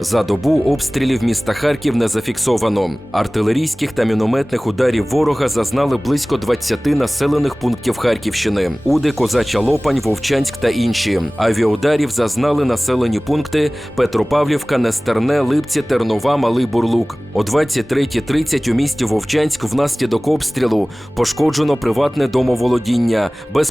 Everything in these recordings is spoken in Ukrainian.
За добу обстрілів міста Харків не зафіксовано. Артилерійських та мінометних ударів ворога зазнали близько 20 населених пунктів Харківщини: Уди, Козача Лопань, Вовчанськ та інші. Авіаударів зазнали населені пункти Петропавлівка, Нестерне, Липці, Тернова, Малий Бурлук. О 23.30 у місті Вовчанськ внаслідок обстрілу пошкоджено приватне домоволодіння без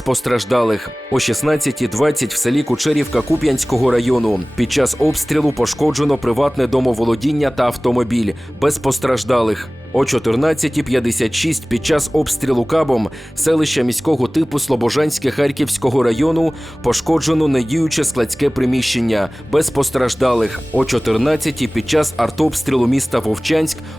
постраждалих. О 16.20 в селі Кучерівка Куп'янського району під час обстрілу пошкоджено приватне домоволодіння та автомобіль без постраждалих. О 14.56 під час обстрілу кабом селища міського типу Слобожанське Харківського району пошкоджено недіюче складське приміщення без постраждалих. О 14.00 під час артобстрілу міста Вовчанськ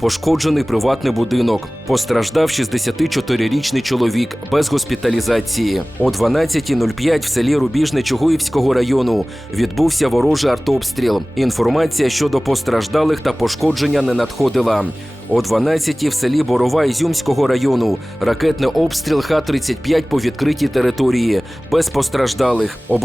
пошкоджений приватний будинок. Постраждав 64-річний чоловік без госпіталізації. О 12.05 в селі Рубіжне Чугуївського району відбувся ворожий артобстріл. Інформація щодо постраждалих та пошкодження не надходила. О 12 в селі Борова Ізюмського району ракетний обстріл Х-35 по відкритій території без постраждалих. Об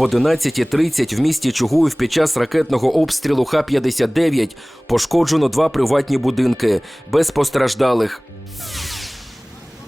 11.30 в місті Чугуїв під час ракетного обстрілу Х-59 пошкоджено два приватні будинки без постраждалих.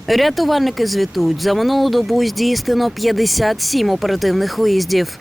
Рятувальники звітують, за минулу добу здійснено 57 оперативних виїздів.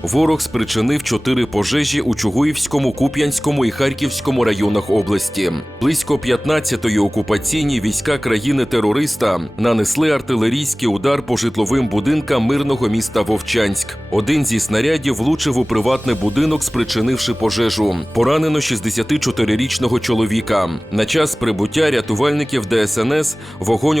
Ворог спричинив чотири пожежі у Чугуївському, Куп'янському і Харківському районах області. Близько 15-ї окупаційні війська країни-терориста нанесли артилерійський удар по житловим будинкам мирного міста Вовчанськ. Один зі снарядів влучив у приватний будинок, спричинивши пожежу. Поранено 64-річного чоловіка. На час прибуття рятувальників ДСНС вогонь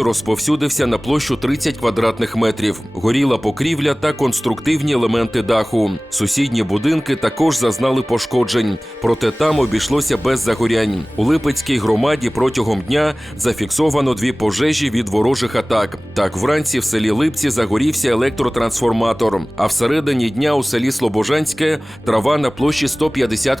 розповсюдився на площу 30 квадратних метрів. Горіла покрівля та конструктивні елементи даху. Сусідні будинки також зазнали пошкоджень, проте там обійшлося без загорянь. У Липецькій громаді протягом дня зафіксовано дві пожежі від ворожих атак. Так, вранці в селі Липці загорівся електротрансформатор. А всередині дня у селі Слобожанське трава на площі 150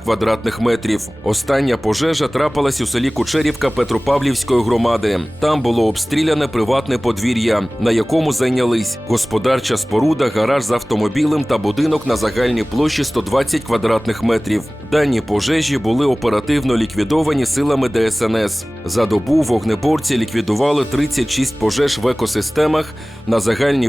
квадратних метрів. Остання пожежа трапилась у селі Кучерівка Петропавлівської громади. Там було обстріляне приватне подвір'я, на якому зайнялись господарча споруда, гараж з автомобілем та будинок на загальній площі 120 квадратних метрів. Дані пожежі були оперативно ліквідовані силами ДСНС. За добу вогнеборці ліквідували 36 пожеж в екосистемах на загальній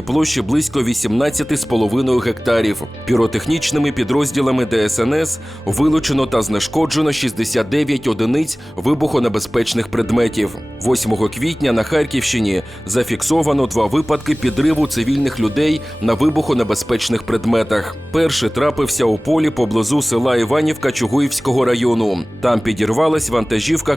площі близько 18,5 гектарів. Піротехнічними підрозділами ДСНС вилучено та знешкоджено 69 одиниць вибухонебезпечних предметів. 8 квітня на Харківщині зафіксовано два випадки підриву цивільних людей на вибухонебезпечних предметах. Перший трапився у полі поблизу села Іванівка Чугуївського району. Там підірвалась вантажівка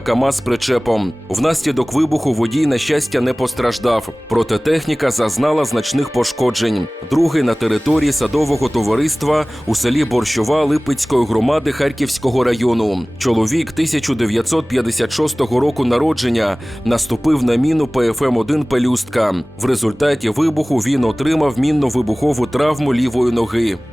КАМАЗ з причепом. Внаслідок вибуху водій, на щастя, не постраждав. Проте техніка зазнала значних пошкоджень. Другий на території садового товариства у селі Борщова Липецької громади Харківського району. Чоловік 1956 року народження наступив на міну ПФМ-1 Пелюстка. В результаті вибуху він отримав мінно-вибухову травму лівої ноги.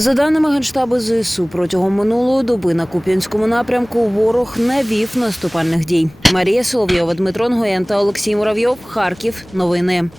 За даними Генштабу ЗСУ, протягом минулої доби на Куп'янському напрямку ворог не вів наступальних дій. Марія Соловйова, Дмитро Нгоєн та Олексій Муравйов. Харків. Новини.